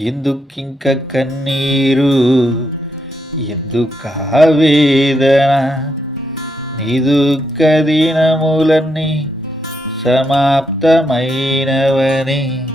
ఎందుకింక కన్నీరు? ఎందుకా వేదన నీ దుఃఖ దినములన్నీ సమాప్తమైనవని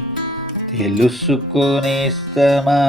తెలుసుకొనేస్తమా?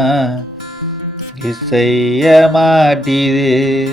ఎసయ్య మాటిదే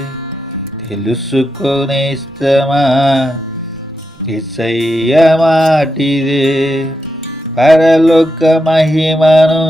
తెలుసుకొనేస్తమా? ఎసయ్య మాటిదే పరలోక మహిమను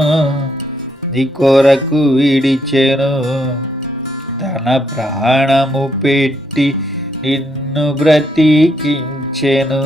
నీ కొరకు విడిచెను. తన ప్రాణము పెట్టి నిన్ను బ్రతికించెను.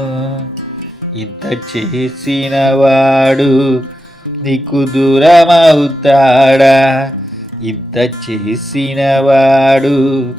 ఇంత చేసిన వాడు నీకు దూరమవుతాడా? ఇంత చేసిన వాడు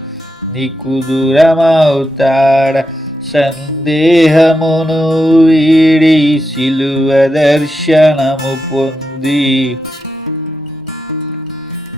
నీకు దూరమవుతాడా? సందేహమును వీడి సిలువ దర్శనము పొంది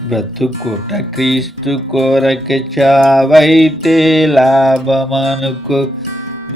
బ్రతుకుట క్రీస్తు కోరక చావైతే లాభమనుకో.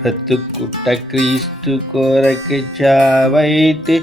బ్రతుకుట క్రీస్తు కోరక చావైతే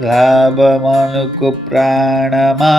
లాభమనుకు ప్రాణమా.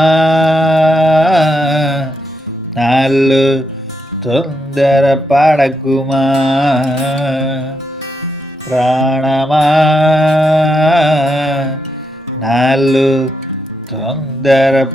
నాళ్ళు తొందర పడకుమా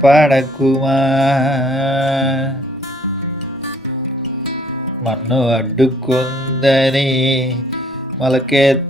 పడకుమా. మన్ను అడ్డుకుందని మొలకెత్తకుందువా.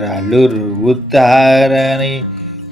రాళ్ళు రువ్వుతారని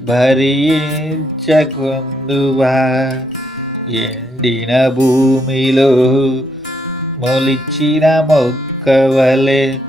భరించకుందువా. ఎండిన భూమిలో మొలిచిన మొక్కవలే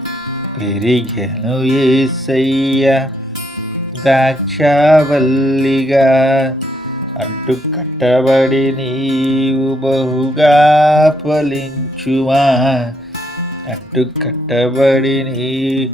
పెరిగను ఏసయ్య. ద్రాక్షవల్లిగా అంటు కట్టబడి నీవు బహుగా ఫలించుమా. అంటు కట్టబడి నీ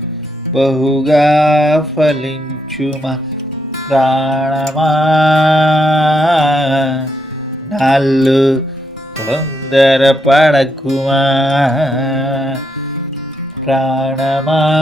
బహుగా ఫలించుమా. ప్రాణమా. నాళ్ళు తొందర పడకుమా ప్రాణమా.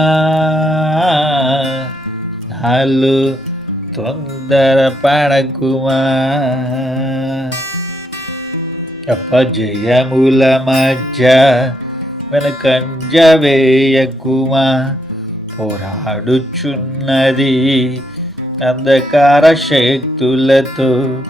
నాళ్ళు తొందర పడకుమా. అపజయముల మధ్య వెనకంజ వేయకుమా. పోరాడుచున్నది అంధకార శక్తులతో.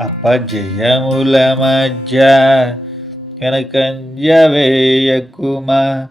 అపజయముల మధ్య వెనకంజ వేయకుమా.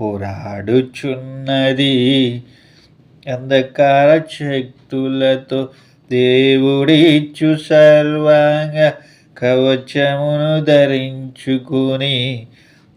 పోరాడుచున్నది అంధకార శక్తులతో దేవుడిచ్చు సర్వాంగ కవచమును ధరించుకుని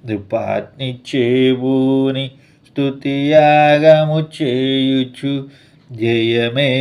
దుపాత్ని చేబూని స్తుతియాగము చేయుచు జయమే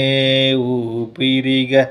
ఊపిరిగా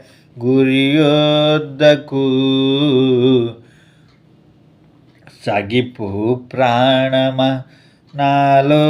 గురియోద్దకు. సగిపు ప్రాణమ నాలో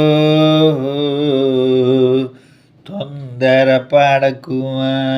తొందరపడకుమా?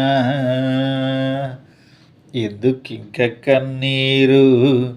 ఎందుకింక కన్నీరు?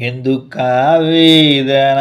ఎందుకా వేదన?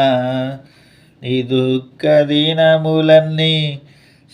నీ దుఃఖ దినములన్నీ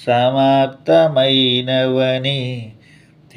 సమాప్తమైనవని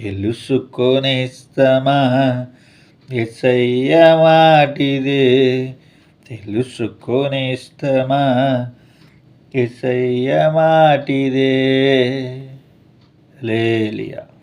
తెలుసుకొనేస్తమా? ఎసయ్య మాటిదే తెలుసుకొనేస్తమా? ఎసయ్య మాటిదే. లేలియా